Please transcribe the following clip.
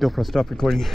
GoPro, stop recording.